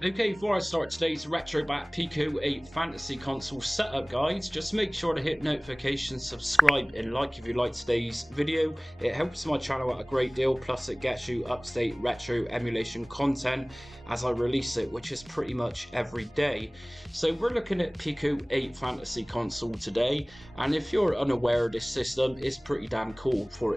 Okay, before I start today's RetroBat Pico 8 Fantasy Console setup guides, just make sure to hit notifications, subscribe and like if you like today's video. It helps my channel out a great deal, plus it gets you up-to-date retro emulation content as I release it, which is pretty much every day. So we're looking at Pico 8 Fantasy Console today, and if you're unaware, of this system it's pretty damn cool for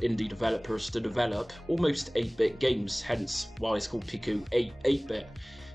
indie developers to develop almost 8-bit games, hence why it's called Pico 8 8-bit.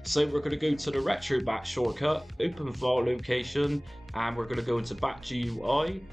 So we're going to go to the RetroBat shortcut, open file location, and we're going to go into Bat GUI.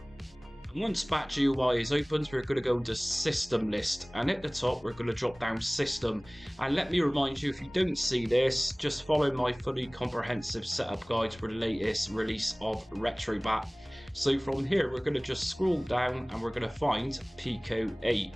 And once Bat GUI is opened, we're going to go into System List, and at the top we're going to drop down System. And let me remind you, if you don't see this, just follow my fully comprehensive setup guide for the latest release of RetroBat. So from here, we're going to just scroll down and we're going to find Pico 8.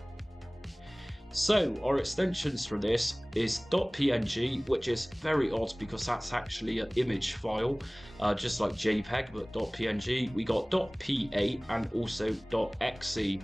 So our extensions for this is .png, which is very odd because that's actually an image file, uh, just like JPEG, but .png. We got .p8 and also .exe.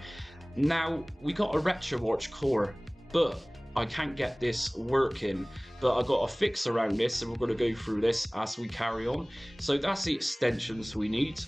Now we got a RetroArch core, but I can't get this working. But I got a fix around this, and we're going to go through this as we carry on. So that's the extensions we need.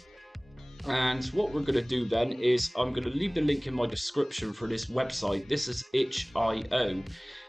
And what we're going to do then is I'm going to leave the link in my description for this website. This is itch.io.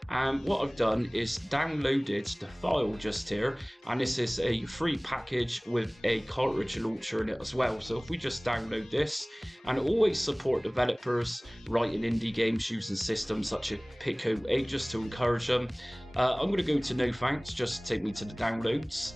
And what I've done is downloaded the file just here. And this is a free package with a cartridge launcher in it as well. So if we just download this and always support developers writing indie games using systems such as Pico 8 just to encourage them. Uh, I'm going to go to no thanks, just take me to the downloads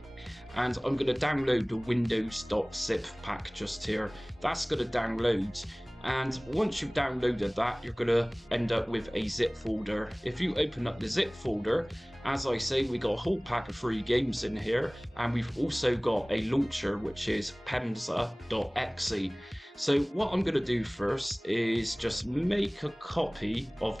and I'm going to download the windows.zip pack just here. That's going to download and once you've downloaded that you're going to end up with a zip folder. If you open up the zip folder, as I say we got a whole pack of free games in here and we've also got a launcher which is pemsa.exe. So what I'm going to do first is just make a copy of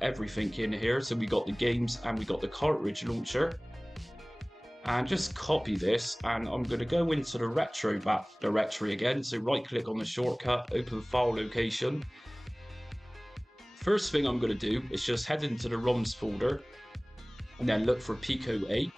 everything in here. So we got the games and we got the cartridge launcher and just copy this and I'm going to go into the RetroBat directory again. So right click on the shortcut open file location. First thing I'm going to do is just head into the ROMs folder and then look for Pico 8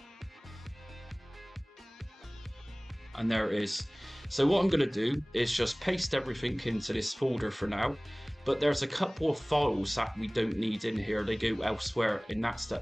and there it is. So what I'm going to do is just paste everything into this folder for now but there's a couple of files that we don't need in here. They go elsewhere and that's the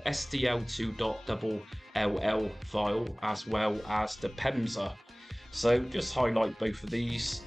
sdl2.dll file as well as the PEMSA. So just highlight both of these.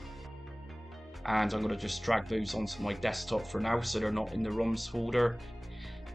And I'm going to just drag those onto my desktop for now so they're not in the ROMs folder.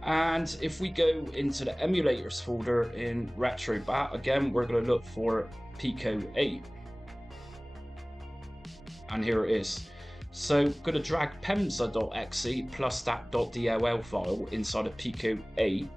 And if we go into the emulators folder in RetroBat again we're going to look for Pico 8 and here it is. So I'm going to drag pemsa.exe plus that .dll file inside of Pico 8.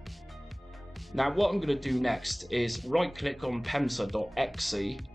Now what I'm going to do next is right click on pemsa.exe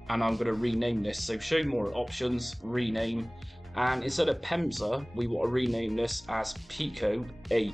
and I'm going to rename this. So show more options, rename, and instead of Pemsa, we want to rename this as Pico 8.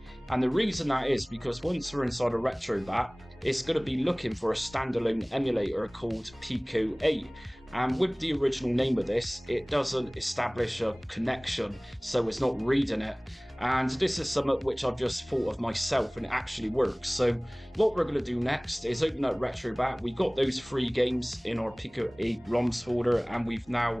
And the reason that is because once we're inside a RetroBat, it's going to be looking for a standalone emulator called Pico 8. And with the original name of this, it doesn't establish a connection, so it's not reading it. And this is something which I've just thought of myself and it actually works. So what we're going to do next is open up RetroBat. We got those three games in our Pico 8 ROMs folder and we've now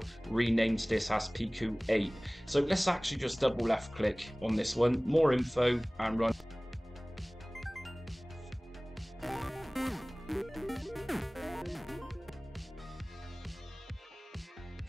renamed this as Pico 8. So let's actually just double left click on this one, more info and run.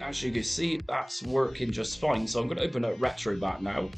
as you can see, that's working just fine. So I'm going to open up RetroBat now.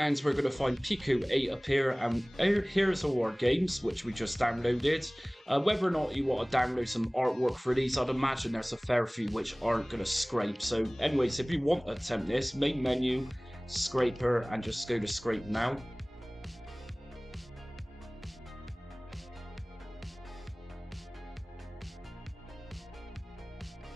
And we're going to find Pico 8 up here and here's all our games which we just downloaded uh, whether or not you want to download some artwork for these I'd imagine there's a fair few which aren't going to scrape so anyways if you want to attempt this main menu scraper and just go to scrape now.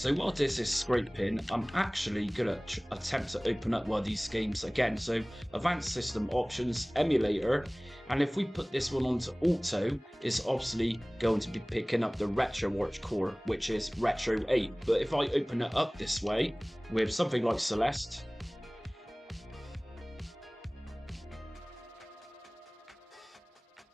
So while this is scraping, I'm actually going to attempt to open up one of these games again. So advanced system options, emulator, and if we put this one onto auto, it's obviously going to be picking up the RetroArch core, which is Retro 8. But if I open it up this way with something like Celeste,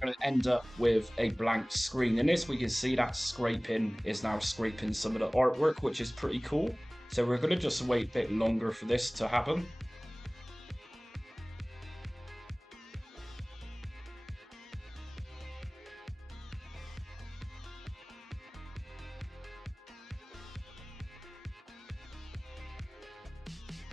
going to end up with a blank screen. In this, we can see that scraping is now scraping some of the artwork, which is pretty cool. So we're going to just wait a bit longer for this to happen.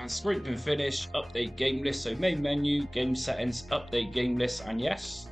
And scraping finish, update game list. So main menu, game settings, update game list, and yes.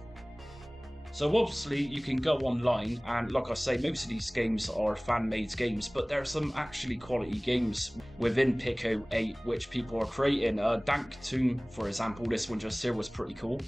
So obviously you can go online and like I say, most of these games are fan-made games, but there are some actually quality games within Pico 8 which people are creating. Uh, Dank Tomb, for example, this one just here was pretty cool.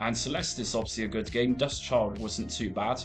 And Celeste is obviously a good game. Dust Child wasn't too bad.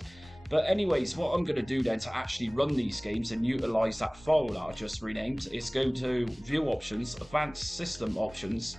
But anyways, what I'm going to do then to actually run these games and utilize that file that I just renamed is go to View Options, Advanced System Options,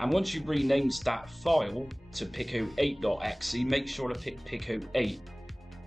and once you've renamed that file to pico8.exe, make sure to pick Pico 8.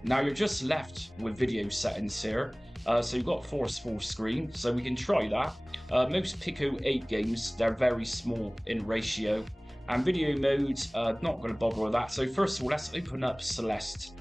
Now you're just left with video settings here. Uh, so you've got force full screen, so we can try that. Uh, most Pico 8 games, they're very small in ratio. And video mode, uh, not going to bother with that. So first of all, let's open up Celeste.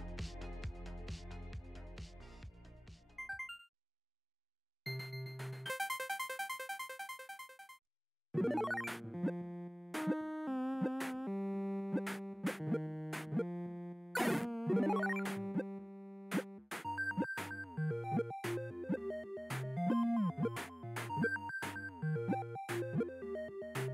Thank you.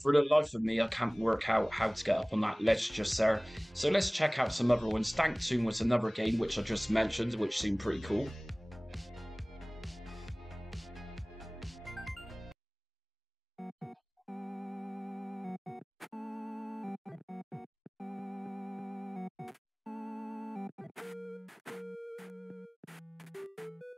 For the life of me, I can't work out how to get up on that ledge just there. So let's check out some other ones. Dank Tomb was another game which I just mentioned, which seemed pretty cool.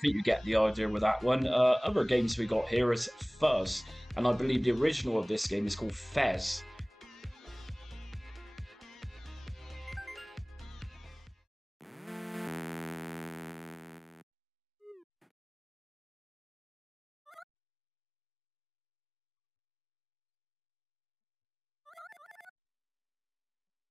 Think you get the idea with that one. Uh, other games we got here is Fuzz, and I believe the original of this game is called Fez.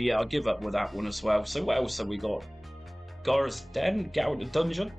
Yeah, I'll give up with that one as well. So what else have we got? Gar's Den, Garrett the Dungeon.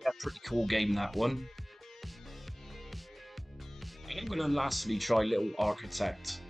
Yeah, pretty cool game that one. I'm gonna lastly try Little Architect.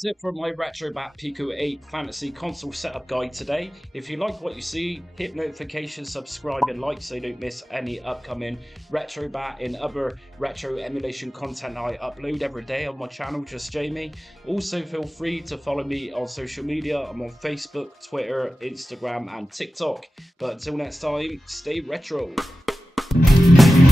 That's it for my RetroBat Pico 8 Fantasy Console setup guide today. If you like what you see, hit notification, subscribe and like so you don't miss any upcoming RetroBat and other retro emulation content I upload every day on my channel, just Jamie. Also feel free to follow me on social media. I'm on Facebook, Twitter, Instagram and TikTok. But until next time, stay retro.